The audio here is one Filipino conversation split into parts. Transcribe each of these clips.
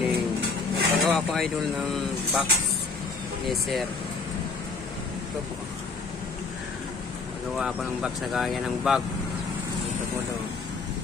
morning. Pagawa ko idol ng box ni Sir. Ito po. Pagawa ko ng box na gaya ng bag. Ito po ito.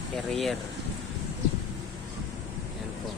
Carrier. Yan po.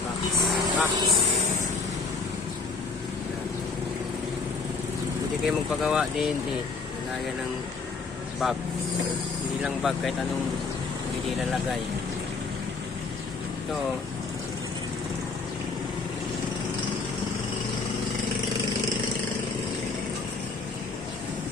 Box. Box. Yan. Pwede kayo magpagawa din eh. Ng bag. Hindi lang bag kahit anong hindi lalagay. Ito.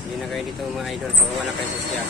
Hindi na kayo dito mga idol pag wala kayo sa siya.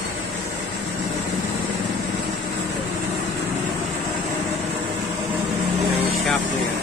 Yan ang shop niya.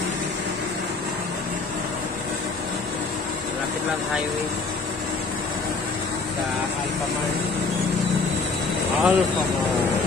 Lang highway sa Alphaman. Alphaman.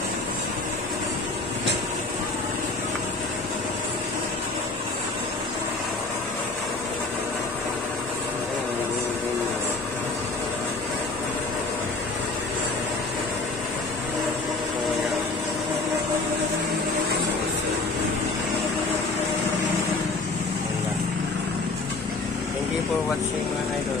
Thank you for watching mga idol.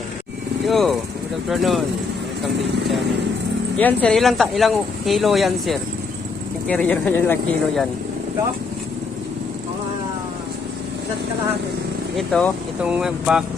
Yo, good afternoon. Welcome to the channel. Yan sir, ilang ta ilang kilo yan sir? Yung carrier yan, ilang kilo yan? Ito, mga isat kalahati. Ito, itong box.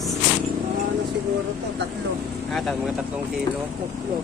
Ano siguro to, tatlo. Ata, mga tatlong kilo. Tatlo.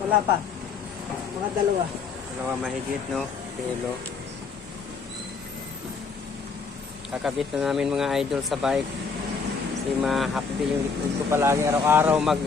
Wala pa. Mga dalawa. Dalawa mahigit, no? Kilo. Kakabit na namin mga idol sa bike. Kasi mahapdi yung likod ko palagi araw-araw mag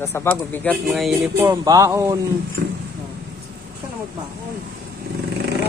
nasa bag, bigat mga uniform, baon. Saan na magbaon?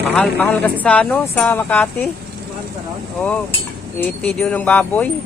Mahal, mahal kasi sa ano, sa Makati. Mahal ka raw? Oh, 80 din ng baboy.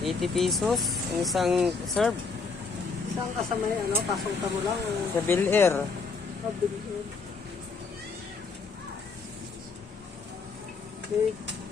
80 pesos ang isang serve Saan ka sa may ano, pasong mo lang? o sa Bill Air. mabilis?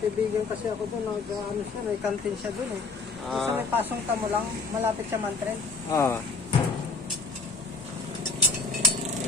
Kaibigan kasi ako doon, nag, ano siya, may kantin siya doon eh. Ah. Ah. may pasong ka mo lang, malapit sa Mantren.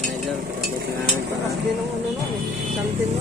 Yan idol, kakabit na namin para Tapos din ang ano nun eh, kantin mo.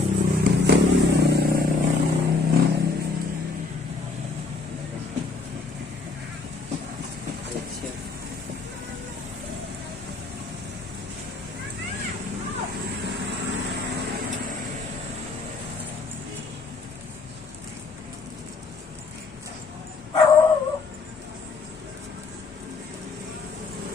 Ayun siya.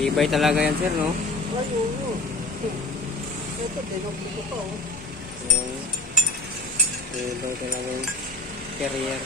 Yan, matibay talaga yan sir, no? Ay, oo. Ito, dinokbo ko pa oh. Yung matibay talaga yung carrier.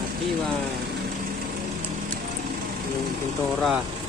Matibay. Yung pintura. Boss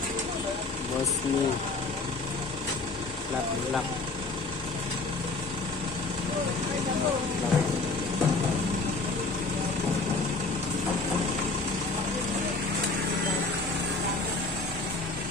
Lap.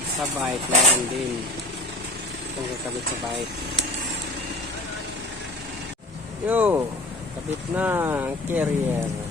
Sa bike meron din. Itong kakabit sa bike. Yo! Kabit na ang carrier.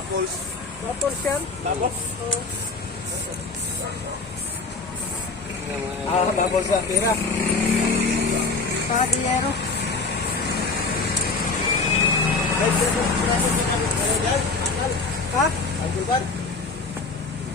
Tapos? Mga Ah, tapos sa pira. Padillero. Ha? Ang ban?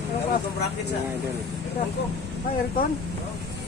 Ano ba? Ang bracket sa? mga idol. Ah, aircon?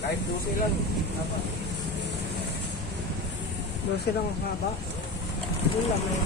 Kahit 12 lang. Doon silang haba. Doon lang may...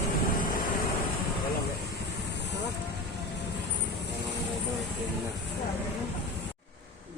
Ha?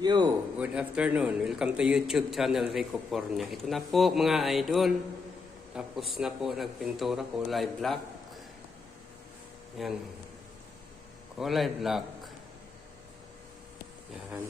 Yo, good afternoon. Welcome to YouTube channel Rico Pornia. Ito na po mga idol. Tapos na po nagpintura live black. Yan. Kulay black. Yan.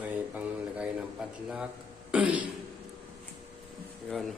May panglagay ng padlock. Yun.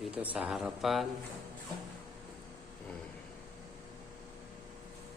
Dito sa harapan. Hmm.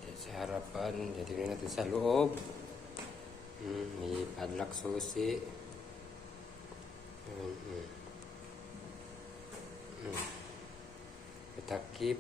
Dito sa harapan. Dito natin sa loob. Hmm, may padlock susi. Hmm. Hmm. May takip.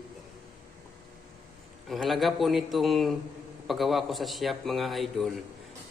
Ang halaga po nitong paggawa ko sa shop mga idol,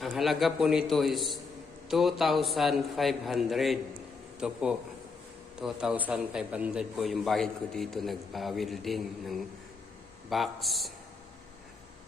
ang halaga po nito is 2,500. Ito po, 2,500 po yung bayad ko dito nagpa-welding ng box.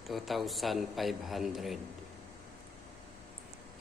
2,500.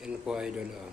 Yan po idol oh.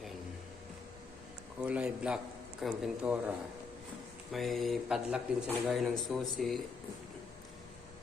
Yan. Kulay black ang pintura. May padlock din sa lagay ng susi.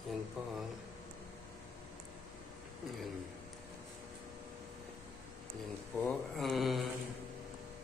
Yan po oh. Yan. Yan po ang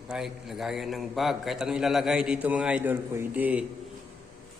bike. Lagayan ng bag. Kahit anong ilalagay dito mga idol, pwede.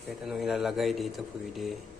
Kahit anong ilalagay dito, pwede.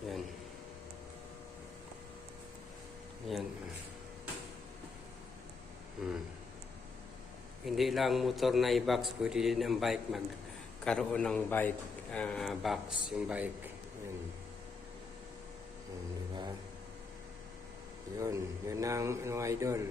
Yan. Yan. Hmm. Hindi lang motor na i-box, pwede din ang bike magkaroon ng bike, ah, box yung bike. Yan. Yan, di ba? Yun, yun ang ano, idol.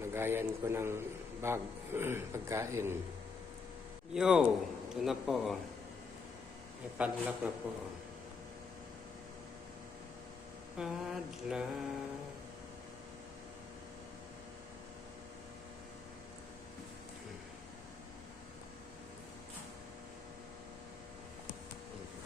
Nagayan ko ng bag, pagkain. Yo, ito na po. oh. May padlock na po. oh. Padlock.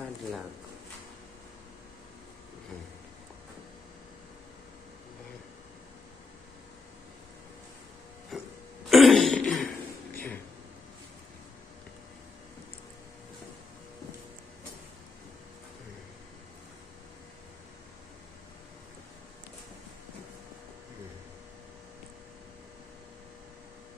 Padlock.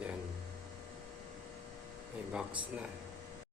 Yan. May box na.